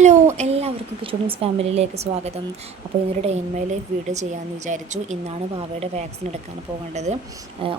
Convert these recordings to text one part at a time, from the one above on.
Hello, എല്ലാവർക്കും കിച്ചൂൺസ് ഫാമിലിയിലേക്ക് സ്വാഗതം. അപ്പോൾ ഇന്നൊരു day in my life video ചെയ്യാമെന്ന് വിചാരിച്ചു. ഇന്നാണ് വാവയുടെ വാക്സിൻ എടുക്കാൻ പോകേണ്ടത്.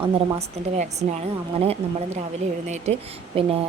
ഒന്നര മാസത്തിന്റെ വാക്സിനാണ് അങ്ങനെ നമ്മൾ രാവിലെ എഴുന്നേറ്റ് പിന്നെ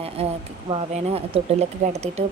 വാവേനെ തൊട്ടിലൊക്കെ കിടത്തിയിട്ട്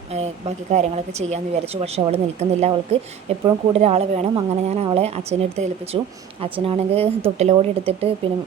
ബാക്കി കാര്യങ്ങളൊക്കെ ചെയ്യാമെന്ന് വിചാരിച്ചു. പക്ഷേ അവൾ നിൽക്കുന്നില്ല. അവൾക്ക് എപ്പോഴും കൂടെ ഒരാൾ വേണം. അങ്ങനെ ഞാൻ അവളെ അച്ഛന്റെ അടുത്ത് ഏൽപ്പിച്ചു. അച്ഛനാണെങ്കിൽ തൊട്ടിലോടെ എടുത്തിട്ട് പിന്നെ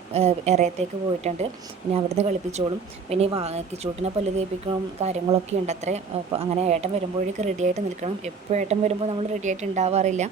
എറയത്തേക്ക് പോയിട്ടുണ്ട്. ഇനി അവിടുന്ന് കളിപ്പിച്ചോളും. പിന്നെ ഈ വാ കിച്ചൂട്ടിനെ പല്ല് തേപ്പിക്കണം കാര്യങ്ങളൊക്കെ ഉണ്ട് അത്രേ അങ്ങനെ ഏട്ടൻ വരുമ്പോഴേക്ക് റെഡിയായിട്ട് നിൽക്കണം. എപ്പോൾ ഏട്ടൻ വരുമ്പോൾ നമ്മൾ റെഡി ആയിട്ട് ഉണ്ടാവാറില്ല.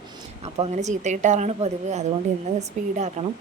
അപ്പോൾ അങ്ങനെ ചീത്ത കിട്ടാറാണ് പതിവ്. അതുകൊണ്ട് ഇന്ന് സ്പീഡാക്കണം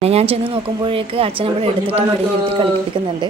പിന്നെ ഞാൻ ചെന്ന് നോക്കുമ്പോഴേക്ക് അച്ഛൻ നമ്മൾ എടുത്തിട്ട് മടിയിരുത്തി കളിപ്പിക്കുന്നുണ്ട്.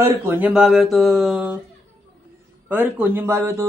ഒരു കുഞ്ഞും ഭാവത്തോ ഒരു കുഞ്ഞും ഭാവത്തോ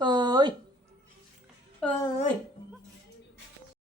ഓയ്. ഓയ്.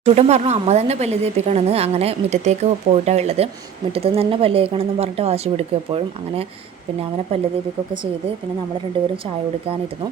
ചൂട്ടൻ പറഞ്ഞു അമ്മ തന്നെ പല്ല് തേപ്പിക്കണമെന്ന്. അങ്ങനെ മുറ്റത്തേക്ക് പോയിട്ടാണ് ഉള്ളത്. മുറ്റത്ത് നിന്ന് തന്നെ പല്ല് തേക്കണമെന്ന് പറഞ്ഞിട്ട് വാശി പിടിക്കും എപ്പോഴും. അങ്ങനെ പിന്നെ അവനെ പല്ല് തേപ്പിക്കുകയൊക്കെ ചെയ്ത് പിന്നെ നമ്മൾ രണ്ടുപേരും ചായ കുടിക്കാനിരുന്നു.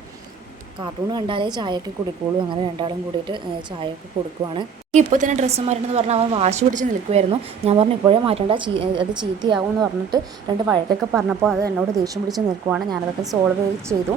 കാർട്ടൂൺ കണ്ടാലേ ചായയൊക്കെ കുടിക്കുള്ളൂ. അങ്ങനെ രണ്ടാളും കൂടിയിട്ട് ചായയൊക്കെ കൊടുക്കുവാണ്. ഇപ്പോൾ തന്നെ ഡ്രസ്സ് മാറ്റണമെന്ന് പറഞ്ഞാൽ അവൻ വാശി പിടിച്ച് നിൽക്കുമായിരുന്നു ഞാൻ പറഞ്ഞു ഇപ്പോഴേ മാറ്റേണ്ട ചീ അത് ചീത്തയാവും എന്ന് പറഞ്ഞിട്ട് രണ്ട് വഴക്കൊക്കെ പറഞ്ഞപ്പോൾ അത് എന്നോട് ദേഷ്യം പിടിച്ച് നിൽക്കുവാണ്. ഞാനതൊക്കെ സോൾവ് ചെയ്തു.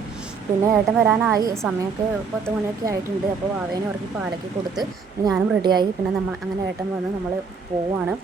പിന്നെ ഏട്ടൻ വരാനായി. സമയമൊക്കെ പത്ത് മണിയൊക്കെ ആയിട്ടുണ്ട്. അപ്പോൾ വാവേനെ ഉറക്കി പാലൊക്കെ കൊടുത്ത് ഞാനും റെഡിയായി പിന്നെ നമ്മൾ അങ്ങനെ ഏട്ടൻ വന്ന് നമ്മൾ പോവുകയാണ്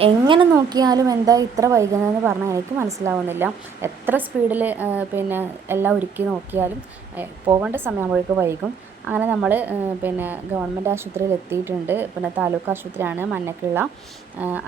എങ്ങനെ നോക്കിയാലും എന്താ ഇത്ര വൈകുന്നതെന്ന് പറഞ്ഞാൽ എനിക്ക് മനസ്സിലാവുന്നില്ല. എത്ര സ്പീഡിൽ പിന്നെ എല്ലാം ഒരുക്കി നോക്കിയാലും പോകേണ്ട സമയമാകുമ്പോഴേക്ക് വൈകും. അങ്ങനെ നമ്മൾ പിന്നെ ഗവൺമെന്റ് ആശുപത്രിയിൽ എത്തിയിട്ടുണ്ട്. പിന്നെ താലൂക്ക് ആശുപത്രിയാണ് മഞ്ഞക്കുള്ള.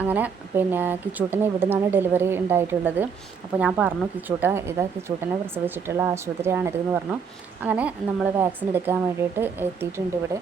അങ്ങനെ പിന്നെ കിച്ചൂട്ടനെ ഇവിടെ നിന്നാണ് ഡെലിവറി ഉണ്ടായിട്ടുള്ളത്. അപ്പോൾ ഞാൻ പറഞ്ഞു കിച്ചൂട്ട ഇതാ കിച്ചൂട്ടനെ പ്രസവിച്ചിട്ടുള്ള ആശുപത്രിയാണിതെന്ന് പറഞ്ഞു. അങ്ങനെ നമ്മൾ വാക്സിൻ എടുക്കാൻ വേണ്ടിയിട്ട് എത്തിയിട്ടുണ്ട് ഇവിടെ.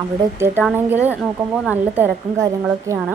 അവിടെ എത്തിയിട്ടാണെങ്കിൽ നോക്കുമ്പോൾ നല്ല തിരക്കും കാര്യങ്ങളൊക്കെയാണ്.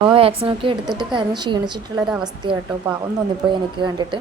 അപ്പോൾ വാക്സിനൊക്കെ എടുത്തിട്ട് കരഞ്ഞ് ക്ഷീണിച്ചിട്ടുള്ള ഒരു അവസ്ഥയാണ് കേട്ടോ പാവം തോന്നിപ്പോയി എനിക്ക് കണ്ടിട്ട്.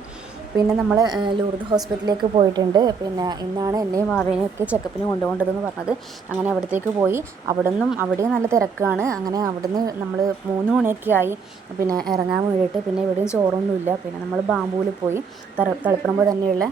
പിന്നെ നമ്മൾ ലൂർദ് ഹോസ്പിറ്റലിലേക്ക് പോയിട്ടുണ്ട്. പിന്നെ ഇന്നാണ് എന്നെയും വാവേനെയും ഒക്കെ ചെക്കപ്പിന് കൊണ്ടുപോകേണ്ടതെന്ന് പറഞ്ഞത്. അങ്ങനെ അവിടത്തേക്ക് പോയി. അവിടെ നിന്നും അവിടെയും നല്ല തിരക്കാണ്. അങ്ങനെ അവിടുന്ന് നമ്മൾ മൂന്ന് മണിയൊക്കെ ആയി. പിന്നെ ഇറങ്ങാൻ വേണ്ടിയിട്ട് പിന്നെ ഇവിടെയും ചോറൊന്നുമില്ല. പിന്നെ നമ്മൾ ബാമ്പൂവിൽ പോയി. തറ തളിപ്പറമ്പ് തന്നെയുള്ള.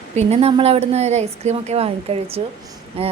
പിന്നെ നമ്മൾ അവിടുന്ന് ഒരു ഐസ്ക്രീമൊക്കെ വാങ്ങിക്കഴിച്ചു.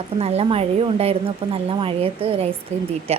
അപ്പോൾ നല്ല മഴയും ഉണ്ടായിരുന്നു. അപ്പോൾ നല്ല മഴയത്ത് ഒരു ഐസ്ക്രീം തീറ്റ.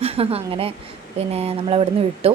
അങ്ങനെ പിന്നെ നമ്മൾ അവിടുന്ന് വിട്ടു.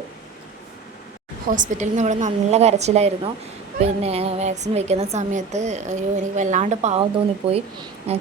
ഹോസ്പിറ്റലിൽ നമ്മൾ ഇവിടെ നല്ല കരച്ചിലായിരുന്നു. പിന്നെ വാക്സിൻ വെക്കുന്ന സമയത്ത് അയ്യോ എനിക്ക് വല്ലാണ്ട് പാവം തോന്നിപ്പോയി.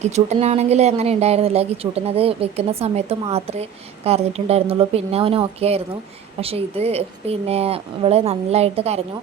കിച്ചൂട്ടനാണെങ്കിൽ അങ്ങനെ ഉണ്ടായിരുന്നില്ല. കിച്ചൂട്ടൻ അത് വെക്കുന്ന സമയത്ത് മാത്രമേ കരഞ്ഞിട്ടുണ്ടായിരുന്നുള്ളൂ. പിന്നെ അവൻ ഓക്കെ ആയിരുന്നു. പക്ഷേ ഇത് പിന്നെ ഇവൾ നല്ലതായിട്ട് കരഞ്ഞു.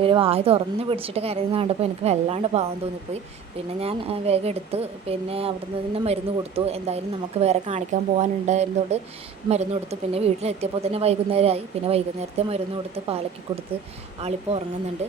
ഒരു വായ തുറന്ന് പിടിച്ചിട്ട് കരയുന്ന കണ്ടപ്പോൾ എനിക്ക് വല്ലാണ്ട് പാവം തോന്നിപ്പോയി. പിന്നെ ഞാൻ വേഗം എടുത്ത് പിന്നെ അവിടുന്ന് തന്നെ മരുന്ന് കൊടുത്തു. എന്തായാലും നമുക്ക് വേറെ കാണിക്കാൻ പോകാനുണ്ടായിരുന്നതുകൊണ്ട് മരുന്ന് കൊടുത്തു. പിന്നെ വീട്ടിലെത്തിയപ്പോൾ തന്നെ വൈകുന്നേരമായി പിന്നെ വൈകുന്നേരത്തെ മരുന്ന് കൊടുത്ത് പാലൊക്കെ കൊടുത്ത് ആളിപ്പോൾ ഉറങ്ങുന്നുണ്ട്.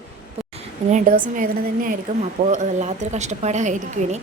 ഇനി രണ്ട് ദിവസം വേദന തന്നെയായിരിക്കും. അപ്പോൾ വല്ലാത്തൊരു കഷ്ടപ്പാടായിരിക്കും ഇനി.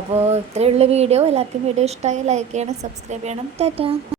അപ്പോൾ ഇത്രയുള്ള വീഡിയോ. എല്ലാവർക്കും വീഡിയോ ഇഷ്ടമായി ലൈക്ക് ചെയ്യണം സബ്സ്ക്രൈബ് ചെയ്യണം. ടാറ്റാ.